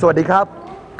สวัสดีครับ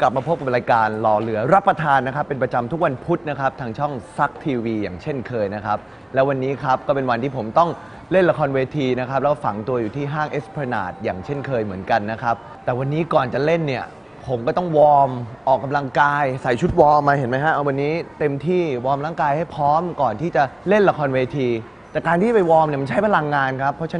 กลับมาพบกับรายการหล่อเหลือรับประทานนะครับ เป็นประจำทุกวันพุธนะครับ ทางช่องซักทีวีอย่างเช่นเคยนะครับ แล้ววันนี้ครับ ก็เป็นวันที่ผมต้องเล่นละครเวทีนะครับ แล้วฝังตัวอยู่ที่ห้างเอสพนาดอย่างเช่นเคยเหมือนกันนะครับ แต่วันนี้ก่อนจะเล่นเนี่ย ผมก็ต้องวอร์มออกกำลังกาย ใส่ชุดวอร์มมาเห็นไหมฮะเอาวันนี้เต็มที่วอร์มร่างกายให้พร้อมก่อนที่จะเล่นละครเวที แต่การที่ไปวอร์มเนี่ยมันใช้พลังงานครับเพราะฉะ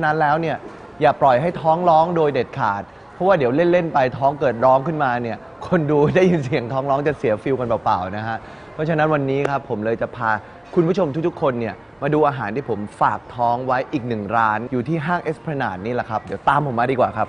นั้นแล้วเนี่ยอย่าปล่อยให้ท้องร้องโดยเด็ดขาด เพราะว่าเดี๋ยวเล่น ๆ ไปท้องเกิดร้องขึ้นมาเนี่ย คนดูได้ยินเสียงท้องร้องจะเสียฟิลกันเปล่าๆนะฮะ เพราะฉะนั้นวันนี้ครับผมเลยจะพาคุณผู้ชมทุกๆ คนเนี่ยมาดูอาหารที่ผมฝากท้องไว้อีกหนึ่งร้าน อยู่ที่ห้างเอสพนาดนี่แหละครับ เดี๋ยวตามผมมาดีกว่าครับ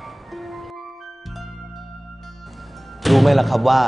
รู้ไหมล่ะครับว่า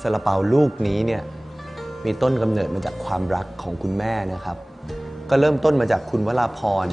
ซาลาเปาลูกนี้เนี่ยมีต้นกำเนิดมาจากความรักของคุณแม่นะครับ ก็เริ่มต้นมาจากคุณวราพร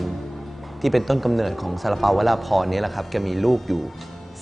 ที่เป็นต้นกำเนิดของซาลาเปาวราพรนี่แหละครับแกมีลูกอยู่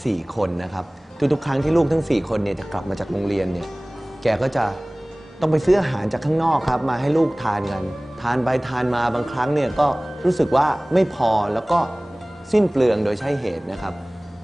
4 คนนะครับ ทุกๆ ครั้งที่ลูกทั้ง 4 คนเนี่ยจะกลับมาจากโรงเรียนเนี่ยแกก็จะต้องไปซื้ออาหารจากข้างนอกครับมาให้ลูกทานกัน ทานไปทานมาบางครั้งเนี่ยก็รู้สึกว่าไม่พอแล้วก็สิ้นเปลืองโดยใช่เหตุนะครับ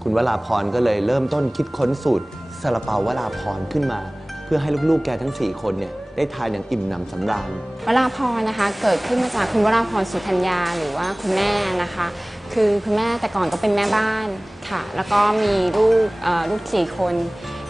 คุณวราพรก็เลยเริ่มต้นคิดค้นสูตรซาลาเปาวราพรขึ้นมา เพื่อให้ลูกๆ แกทั้ง 4 คนเนี่ยได้ทานอย่างอิ่มหนำสำราญวราพรนะคะ เกิดขึ้นมาจากคุณวราพรสุธัญญาหรือว่าคุณแม่นะคะ คือคุณแม่แต่ก่อนก็เป็นแม่บ้านค่ะ แล้วก็มีลูกลูกสี่คน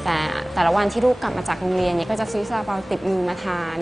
แต่แต่ละวันที่ลูกกลับมาจากโรงเรียนเนี่ยก็จะซื้อซาลาเปาติดมือมาทาน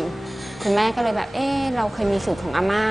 คุณแม่ก็เลยแบบเออเราเคยมีสูตรของอาม่า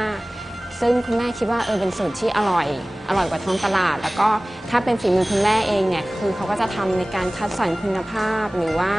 ซึ่งคุณแม่คิดว่าเออเป็นสูตรที่อร่อย อร่อยกว่าท้องตลาด แล้วก็ถ้าเป็นฝีมือคุณแม่เองเนี่ยคือเขาก็จะทำในการคัดสรรคุณภาพ หรือว่า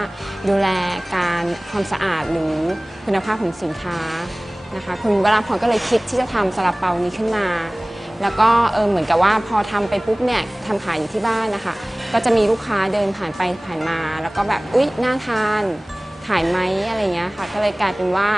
ดูแลการความสะอาดหรือคุณภาพของสินค้านะคะคุณวราพรก็เลยคิดที่จะทำซาลาเปานี้ขึ้นมา แล้วก็เออเหมือนกับว่าพอทำไปปุ๊บเนี่ยทำขายอยู่ที่บ้านนะคะก็จะมีลูกค้าเดินผ่านไปผ่านมา แล้วก็แบบอุ๊ยน่าทานถ่ายไหมอะไรเงี้ยค่ะก็เลยกลายเป็นว่า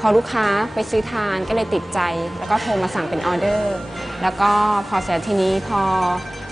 พอลูกค้าไปซื้อทานก็เลยติดใจ แล้วก็โทรมาสั่งเป็นออเดอร์ แล้วก็พอเสร็จทีนี้พอ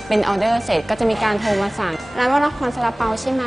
เป็นออเดอร์เสร็จก็จะมีการโทรมาสั่งร้านว่าละครซาลาเปาใช่ไหม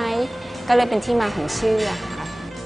ก็เลยเป็นที่มาของชื่อค่ะ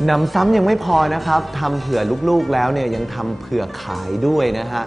นำซ้ำยังไม่พอนะครับทำเผื่อลูกๆแล้วเนี่ยยังทำเผื่อขายด้วยนะฮะ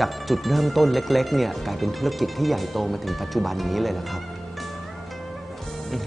จากจุดเริ่มต้นเล็กๆเนี่ยกลายเป็นธุรกิจที่ใหญ่โตมาถึงปัจจุบันนี้เลยนะครับอื้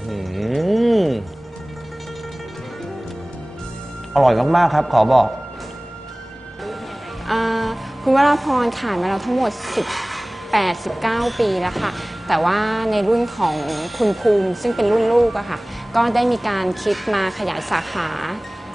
อร่อยมาก ๆ ครับ ขอบอกอาคุณวราพรขายมาแล้วทั้งหมด 18 19 ปีแล้วค่ะ แต่ว่าในรุ่นของคุณภูมิซึ่งเป็นรุ่นลูกอะค่ะ ก็ได้มีการคิดมาขยายสาขา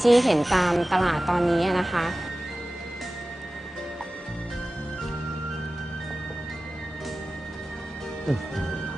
ที่เห็นตามตลาดตอนนี้นะคะ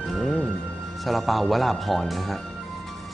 อืมซาลาเปาวราพรนะฮะ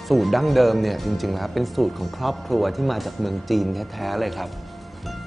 สูตรดั้งเดิมเนี่ยจริงๆแล้วเป็นสูตรของครอบครัวที่มาจากเมืองจีนแท้ๆเลยครับ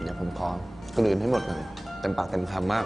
เดี๋ยวผมขอกลืนให้หมดเลยเต็มปากเต็มคำมาก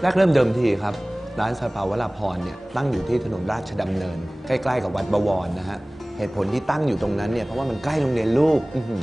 แรกเริ่มเดิมทีครับ ร้านซาลาเปาวราพรเนี่ยตั้งอยู่ที่ถนนราชดำเนิน ใกล้ๆกับวัดบวรนะฮะเหตุผลที่ตั้งอยู่ตรงนั้นเนี่ยเพราะว่ามันใกล้โรงเรียนลูก อื้อหือ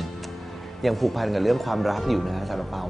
ยังผูกพันกับเรื่องความรักอยู่นะฮะซาลาเปา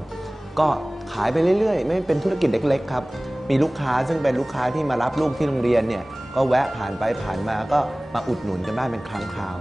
ก็ ขายไปเรื่อยๆ ไม่เป็นธุรกิจเล็ก ๆ ครับ มีลูกค้าซึ่งเป็นลูกค้าที่มารับลูกที่โรงเรียนเนี่ยก็แวะผ่านไปผ่านมาก็มาอุดหนุนกันบ้างเป็นครั้งคราว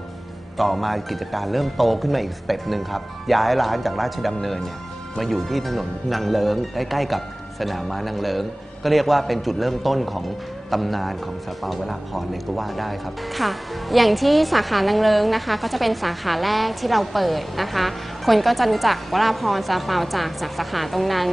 ต่อมากิจการเริ่มโตขึ้นมาอีกสเต็ปหนึ่งครับย้ายร้านจากราชดำเนินเนี่ยมาอยู่ที่ถนนนางเลิงใกล้ๆกับสนามม้านางเลิงก็เรียกว่าเป็นจุดเริ่มต้นของตำนานของซาลาเปาเวลาพรเลยก็ว่าได้ครับ ค่ะ อย่างที่สาขานางเลิงนะคะ ก็จะเป็นสาขาแรกที่เราเปิดนะคะ คนก็จะรู้จักวราพรซาเปาจากจากสาขาตรงนั้น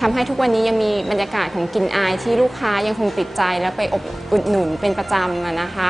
ทำให้ทุกวันนี้ยังมีบรรยากาศของกลิ่นอายที่ลูกค้ายังคงติดใจแล้วไปอบอุดหนุนเป็นประจำนะคะ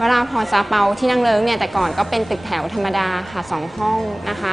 วราพรซาเปาที่นางเลิงเนี่ยแต่ก่อนก็เป็นตึกแถวธรรมดาค่ะสองห้องนะคะ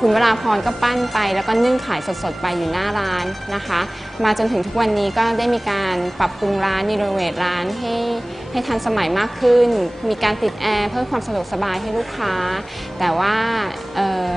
คุณวราพรก็ปั้นไปแล้วก็นึ่งขายสดๆไปอยู่หน้าร้านนะคะ มาจนถึงทุกวันนี้ก็ได้มีการปรับปรุงร้านนิโรเวทร้านให้ให้ทันสมัยมากขึ้น มีการติดแอร์เพิ่มความสะดวกสบายให้ลูกค้า แต่ว่าเออ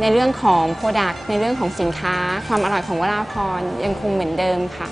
ในเรื่องของโปรดักต์ในเรื่องของสินค้า ความอร่อยของวราพรยังคงเหมือนเดิมค่ะ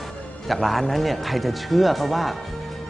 จากร้านนั้นเนี่ยใครจะเชื่อครับว่า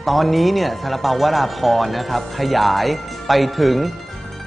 ตอนนี้เนี่ยซาลาเปาวราพรนะครับขยายไปถึง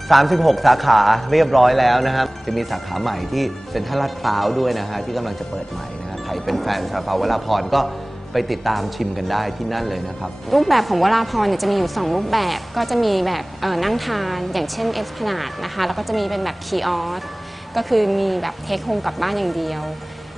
36 สาขาเรียบร้อยแล้วนะครับ จะมีสาขาใหม่ที่เซ็นทรัลลาดพร้าวด้วยนะฮะที่กำลังจะเปิดใหม่นะฮะใครเป็นแฟนซาลาเปาวราพรก็ไปติดตามชิมกันได้ที่นั่นเลยนะครับ รูปแบบของวราพรเนี่ยจะมีอยู่ 2 รูปแบบก็จะมีแบบเอ่อนั่งทาน อย่างเช่นเอสพนาดนะคะ แล้วก็จะมีเป็นแบบคีออส ก็คือมีแบบเทคโฮมกลับบ้านอย่างเดียว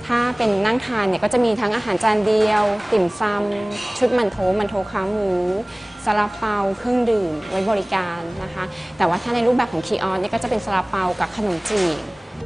ถ้าเป็นนั่งทานเนี่ยก็จะมีทั้งอาหารจานเดียว ติ่มซำชุดมันโถมันโถขาหมูซาลาเปาเครื่องดื่มไว้บริการนะคะ แต่ว่าถ้าในรูปแบบของคีออสเนี่ยก็จะเป็นซาลาเปากับขนมจีบ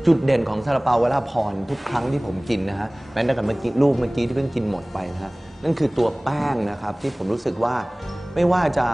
จุดเด่นของซาลาเปาวราพรทุกครั้งที่ผมกินนะฮะแม้แต่กับเมื่อกี้ลูกเมื่อกี้ที่เพิ่งกินหมดไปนะฮะนั่นคือตัวแป้งนะครับที่ผมรู้สึกว่าไม่ว่าจะ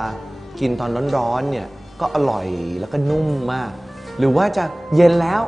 กินตอนร้อนๆเนี่ยก็อร่อยแล้วก็นุ่มมาก หรือว่าจะเย็นแล้ว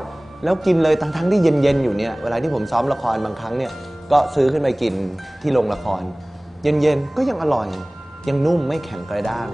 แล้วกินเลยทั้งๆที่เย็นๆอยู่เนี่ยเวลาที่ผมซ้อมละครบางครั้งเนี่ยก็ซื้อขึ้นไปกินที่โรงละคร เย็นๆก็ยังอร่อย ยังนุ่มไม่แข็งกระด้าง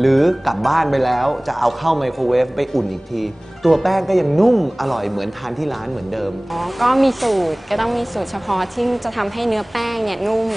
หรือกลับบ้านไปแล้วจะเอาเข้าไมโครเวฟไปอุ่นอีกที ตัวแป้งก็ยังนุ่มอร่อยเหมือนทานที่ร้านเหมือนเดิม อ๋อ ก็มีสูตรก็ต้องมีสูตรเฉพาะที่จะทำให้เนื้อแป้งเนี่ยนุ่ม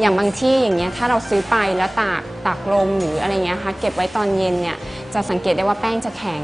อย่างบางที่อย่างเงี้ยถ้าเราซื้อไปแล้วตากตากลมหรืออะไรเงี้ยค่ะเก็บไว้ตอนเย็นเนี่ยจะสังเกตได้ว่าแป้งจะแข็ง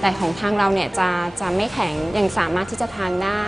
แต่ของทางเราเนี่ยจะจะไม่แข็งยังสามารถที่จะทานได้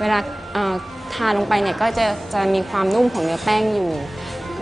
เวลาเอ่อทานลงไปเนี่ยก็จะจะมีความนุ่มของเนื้อแป้งอยู่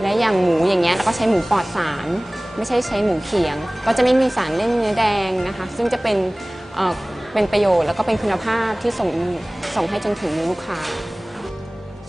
และอย่างหมูอย่างเงี้ยเราก็ใช้หมูปลอดสาร ไม่ใช่ใช้หมูเขียง ก็จะไม่มีสารเล่นเนื้อแดงนะคะ ซึ่งจะเป็นเอ่อเป็นประโยชน์แล้วก็เป็นคุณภาพที่ส่งส่งให้จนถึงมือลูกค้า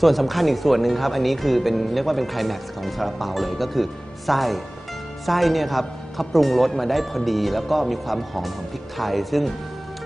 ส่วนสำคัญอีกส่วนหนึ่งครับ อันนี้คือเป็นเรียกว่าเป็นไคลแม็กซ์ของซาลาเปาเลยก็คือไส้ไส้เนี่ยครับเขาปรุงรสมาได้พอดี แล้วก็มีความหอมของพริกไทย ซึ่ง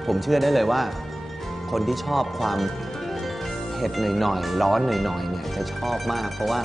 ผมเชื่อได้เลยว่า คนที่ชอบความเผ็ดหน่อยๆ ร้อนหน่อยๆเนี่ยจะชอบมาก เพราะว่า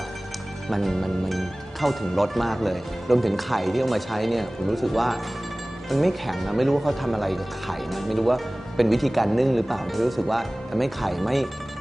มันมันมันเข้าถึงรสมากเลย รวมถึงไข่ที่เอามาใช้เนี่ยผมรู้สึกว่ามันไม่แข็งนะไม่รู้ว่าเขาทำอะไรกับไข่นะไม่รู้ว่าเป็นวิธีการนึ่งหรือเปล่าแต่รู้สึกว่าทำให้ไข่ไม่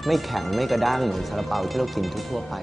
ไม่แข็งไม่กระด้างเหมือนซาลาเปาที่เรากินทั่วไป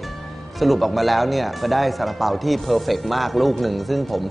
สรุปออกมาแล้วเนี่ยก็ได้ซาลาเปาที่เพอร์เฟกมากลูกหนึ่งซึ่งผม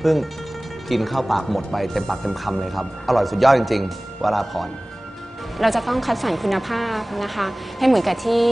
เพิ่งกินเข้าปากหมดไปเต็มปากเต็มคำเลยครับ อร่อยสุดยอดจริงๆวราพร เราจะต้องคัดสรรคุณภาพนะคะ ให้เหมือนกับที่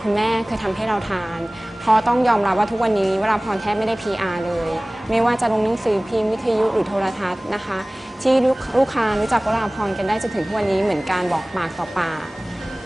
คุณแม่เคยทำให้เราทาน เพราะต้องยอมรับว่าทุกวันนี้เวลาพรแทบไม่ได้ PR เลย ไม่ว่าจะลงหนังสือพิมพ์วิทยุหรือโทรทัศน์นะคะ ที่ลูกค้ารู้จักวราพรกันได้จนถึงทุกวันนี้เหมือนการบอกปากต่อปาก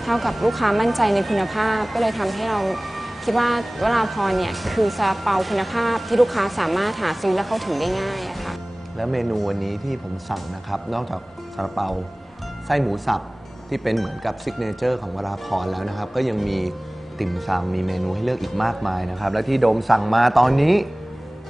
เท่ากับลูกค้ามั่นใจในคุณภาพก็เลยทำให้เราคิดว่าวราพรเนี่ยคือซาเปาคุณภาพที่ลูกค้าสามารถหาซื้อและเข้าถึงได้ง่ายะค่ะและเมนูวันนี้ที่ผมสั่งนะครับ นอกจากซาลาเปาไส้หมูสับ ที่เป็นเหมือนกับซิกเนเจอร์ของวราพรแล้วนะครับ ก็ยังมีติ่มซำมีเมนูให้เลือกอีกมากมายนะครับ และที่โดมสั่งมาตอนนี้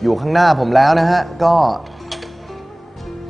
อยู่ข้างหน้าผมแล้วนะฮะ ก็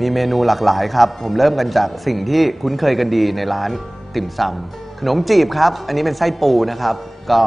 มีเมนูหลากหลายครับ ผมเริ่มกันจากสิ่งที่คุ้นเคยกันดีในร้านติ่มซำขนมจีบครับ อันนี้เป็นไส้ปูนะครับ ก็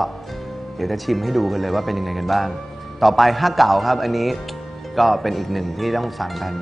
เดี๋ยวจะชิมให้ดูกันเลยว่าเป็นยังไงกันบ้าง ต่อไปห้าเก๋าครับ อันนี้ก็เป็นอีกหนึ่งที่ต้องสั่งกัน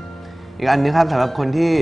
อีกอันนึงครับสำหรับคนที่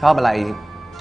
ชอบอะไร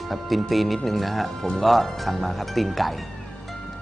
แบบตีนตีนนิดนึงนะฮะ ผมก็สั่งมาครับตีนไก่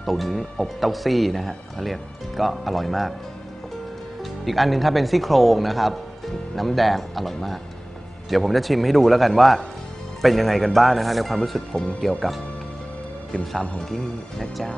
ตุ๋นอบเต้าซี่นะฮะเขาเรียกก็อร่อยมาก อีกอันหนึงครับเป็นซี่โครงนะครับ น้ำแดงอร่อยมาก เดี๋ยวผมจะชิมให้ดูแล้วกันว่าเป็นยังไงกันบ้างนะฮะในความรู้สึกผมเกี่ยวกับติ่มซำของที่นี่นะจ๊ะ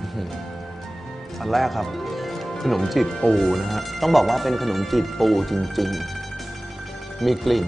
อื้อหืออันแรกครับ ขนมจีบปูนะฮะ ต้องบอกว่าเป็นขนมจีบปูจริง ๆ มีกลิ่น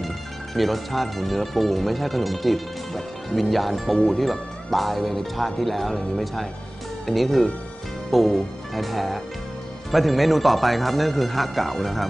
มีรสชาติของเนื้อปู ไม่ใช่ขนมจีบแบบวิญญาณปูที่แบบตายไปในชาติที่แล้วอะไรอย่างนี้ไม่ใช่ อันนี้คือปูแท้ๆ มาถึงเมนูต่อไปครับนั่นคือห้าเก๋านะครับ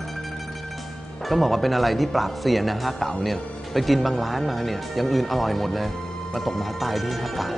ต้องบอกว่าเป็นอะไรที่ปราบเซียนนะห้าเก๋าเนี่ย ไปกินบางร้านมาเนี่ยยังอื่นอร่อยหมดเลย มาตกมาตายที่ห้าเก๋า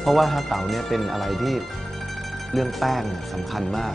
เพราะว่าห้าเก๋าเนี่ยเป็นอะไรที่เรื่องแป้งสำคัญมาก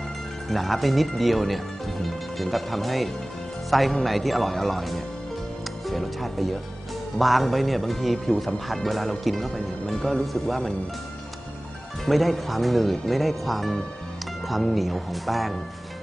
หนาไปนิดเดียวเนี่ยถึงกับทำให้ไส้ข้างในที่อร่อยอร่อยเนี่ยเสียรสชาติไปเยอะ บางไปเนี่ยบางทีผิวสัมผัสเวลาเรากินเข้าไปเนี่ยมันก็รู้สึกว่ามันไม่ได้ความหนืดไม่ได้ความความเหนียวของแป้ง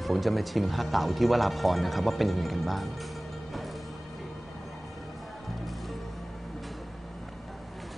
ผมจะมาชิมฮักเก๋าที่วราพรนะครับ ว่าเป็นยังไงกันบ้าง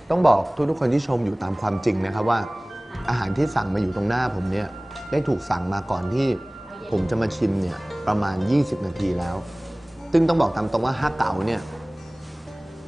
ต้องบอกทุกๆคนที่ชมอยู่ตามความจริงนะครับว่า อาหารที่สั่งมาอยู่ตรงหน้าผมเนี่ย ได้ถูกสั่งมาก่อนที่ผมจะมาชิมเนี่ยประมาณ 20 นาทีแล้ว ซึ่งต้องบอกตามตรงว่าฮักเก๋าเนี่ย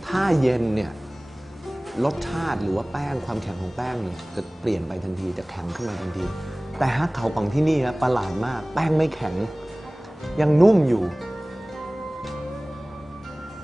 ถ้าเย็นเนี่ยรสชาติหรือว่าแป้งความแข็งของแป้งเนี่ยจะเปลี่ยนไปทันทีจะแข็งขึ้นมาทันที แต่ฮักเก๋าของที่นี่นะประหลาดมาก แป้งไม่แข็ง ยังนุ่มอยู่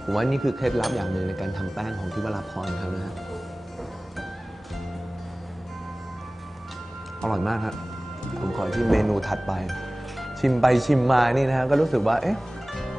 ผมว่านี่คือเคล็ดลับอย่างหนึ่งในการทำแป้งของที่วราพรเขานะฮะอร่อยมากครับ ผมขอที่เมนูถัดไป ชิมไปชิมมานี่นะฮะก็รู้สึกว่าเอ๊ะ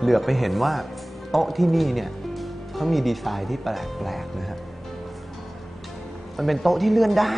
เหลือบไปเห็นว่าโต๊ะที่นี่เนี่ยเขามีดีไซน์ที่แปลกๆนะฮะมันเป็นโต๊ะที่เลื่อนได้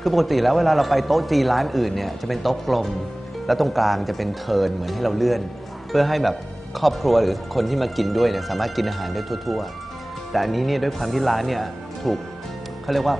คือปกติแล้วเวลาเราไปโต๊ะจีนร้านอื่นเนี่ยจะเป็นโต๊ะกลม แล้วตรงกลางจะเป็นเทิร์นเหมือนให้เราเลื่อน เพื่อให้แบบครอบครัวหรือคนที่มากินด้วยเนี่ยสามารถกินอาหารได้ทั่ว ๆ แต่อันนี้เนี่ยด้วยความที่ร้านเนี่ยถูกเขาเรียกว่า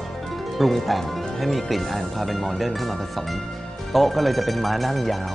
ปรุงแต่ง ให้มีกลิ่นอายของความเป็นโมเดิร์นเข้ามาผสม โต๊ะก็เลยจะเป็นม้านั่งยาว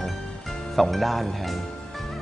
สองด้านแทน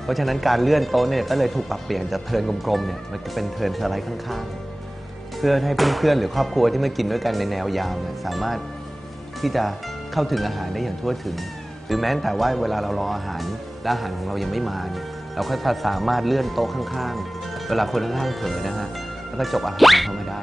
เพราะฉะนั้นการเลื่อนโต๊ะเนี่ยก็เลยถูกปรับเปลี่ยนจากเทินกลมๆเนี่ยมันจะเป็นเทินสไลด์ข้างๆ เพื่อให้เพื่อนๆหรือครอบครัวที่มากินด้วยกันในแนวยาวเนี่ยสามารถที่จะเข้าถึงอาหารได้อย่างทั่วถึง หรือแม้แต่ว่าเวลาเรารออาหารและอาหารของเรายังไม่มาเนี่ยเราก็สามารถเลื่อนโต๊ะข้างๆ เวลาคนข้างๆเผลอนะฮะแล้วก็จกอาหารเข้ามาได้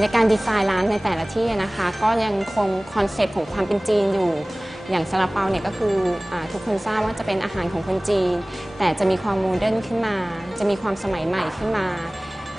ในการดีไซน์ร้านในแต่ละที่นะคะ ก็ยังคงคอนเซปต์ของความเป็นจีนอยู่ อย่างซาลาเปาเนี่ยก็คืออทุกคนทราบว่าจะเป็นอาหารของคนจีน แต่จะมีความโมเดิร์นขึ้นมา จะมีความสมัยใหม่ขึ้นมา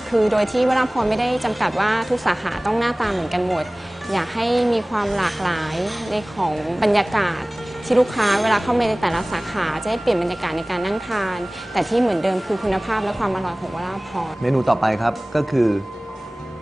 คือโดยที่วราพรไม่ได้จำกัดว่าทุกสาขาต้องหน้าตาเหมือนกันหมด อยากให้มีความหลากหลายในของบรรยากาศที่ลูกค้าเวลาเข้ามาในแต่ละสาขาจะให้เปลี่ยนบรรยากาศในการนั่งทาน แต่ที่เหมือนเดิมคือคุณภาพและความอร่อยของวราพรเมนูต่อไปครับก็คือ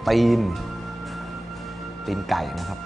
ตีน ตีนไก่นะครับ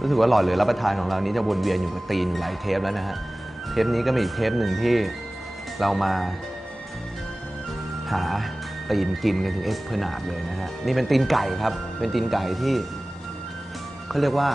รู้สึกว่าหลอดเหลือรับประทานของเรานี้จะวนเวียนอยู่กับตีนอยู่หลายเทปแล้วนะฮะ เทปนี้ก็มีอีกเทปหนึ่งที่เรามา หาตีนกินกันถึงเอสเพนาดเลยนะฮะ นี่เป็นตีนไก่ครับ เป็นตีนไก่ที่เขาเรียกว่า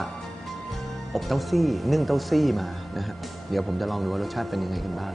อบเต้าซี่ นึ่งเต้าซี่มานะฮะ เดี๋ยวผมจะลองดูว่ารสชาติเป็นยังไงกันบ้าง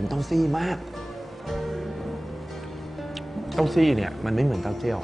อมเต้าซี่มาก เต้าซี่เนี่ยมันไม่เหมือนเต้าเจี้ยว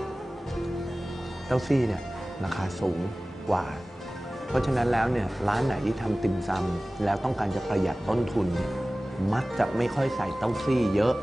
เต้าซี่เนี่ยราคาสูงกว่า เพราะฉะนั้นแล้วเนี่ยร้านไหนที่ทำติ่มซำแล้วต้องการจะประหยัดต้นทุน มักจะไม่ค่อยใส่เต้าซี่เยอะ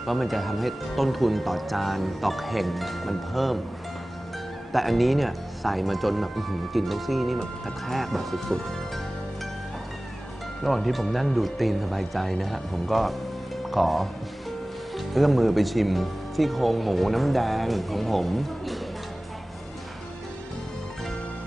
เพราะมันจะทำให้ต้นทุนต่อจานต่อเข่งมันเพิ่ม แต่อันนี้เนี่ยใส่มาจนแบบอือหือกลิ่นเต้าซี่นี่แบบกระแทกแบบสุดๆ ระหว่างที่ผมนั่งดูดตีนสบายใจนะฮะ ผมก็ขอเอื้อมมือไปชิมที่โครงหมูน้ำแดงของผม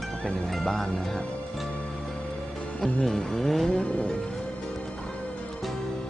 ว่าเป็นยังไงบ้างนะฮะอื้อหือ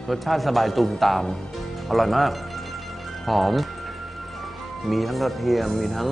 รสชาติสบายตูมตาม อร่อยมาก หอม มีทั้งกระเทียมมีทั้ง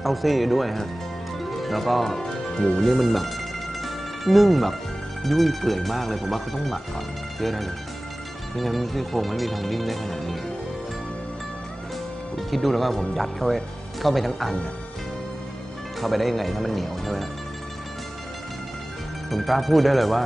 เต้าซี่ด้วยฮะ แล้วก็หมูนี่มันแบบ นึ่งแบบ ยุ่ยเปื่อยมากเลย ผมว่าเขาต้องหมักก่อนเชื่อได้เลยไม่งั้นซี่โครงไม่มีทางนิ่มได้ขนาดนี้ คิดดูแล้วว่าผมยัดเข้าไปเข้าไปทั้งอันน่ะเข้าไปได้ยังไงถ้ามันเหนียวใช่ไหมฮะผมกล้าพูดได้เลยว่า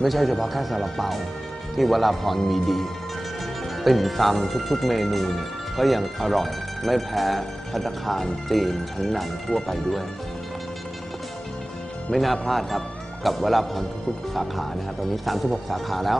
ไม่ใช่เฉพาะแค่ซาลาเปาที่วราพรมีดี ติ่มซำทุกๆเมนูเนี่ยก็ยังอร่อย ไม่แพ้พัตตาคารจีนชั้นนำทั่วไปด้วย ไม่น่าพลาดครับ กับวราพรทุกๆสาขานะครับตอนนี้ 36 สาขาแล้ว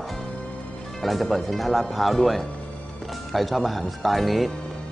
กำลังจะเปิดเซ็นทรัลลาดพร้าวด้วย ใครชอบอาหารสไตล์นี้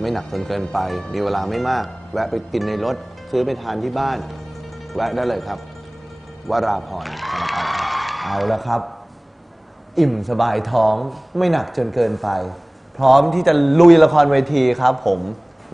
ไม่หนักจนเกินไป มีเวลาไม่มาก แวะไปกินในรถ ซื้อไปทานที่บ้าน แวะได้เลยครับวราพรสาลาเอาล้วครับ อิ่มสบายท้อง ไม่หนักจนเกินไป พร้อมที่จะลุยละครเวทีครับผม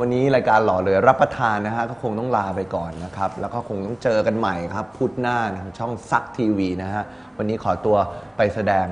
วันนี้รายการหล่อเลยรับประทานนะฮะก็คงต้องลาไปก่อนนะครับ แล้วก็คงต้องเจอกันใหม่ครับ พุธหน้าทางช่องซักทีวีนะฮะ วันนี้ขอตัวไปแสดง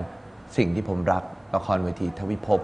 สิ่งที่ผมรักละครเวทีทวิภพ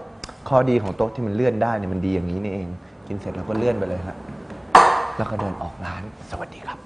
ข้อดีของโต๊ะที่มันเลื่อนได้เนี่ยมันดีอย่างนี้นี่เอง กินเสร็จแล้วก็เลื่อนไปเลยฮะ แล้วก็เดินออกร้าน สวัสดีครับ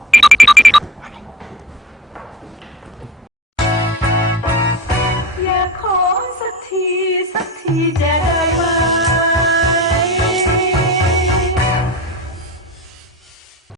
อยาขอสักทีสักทีจะ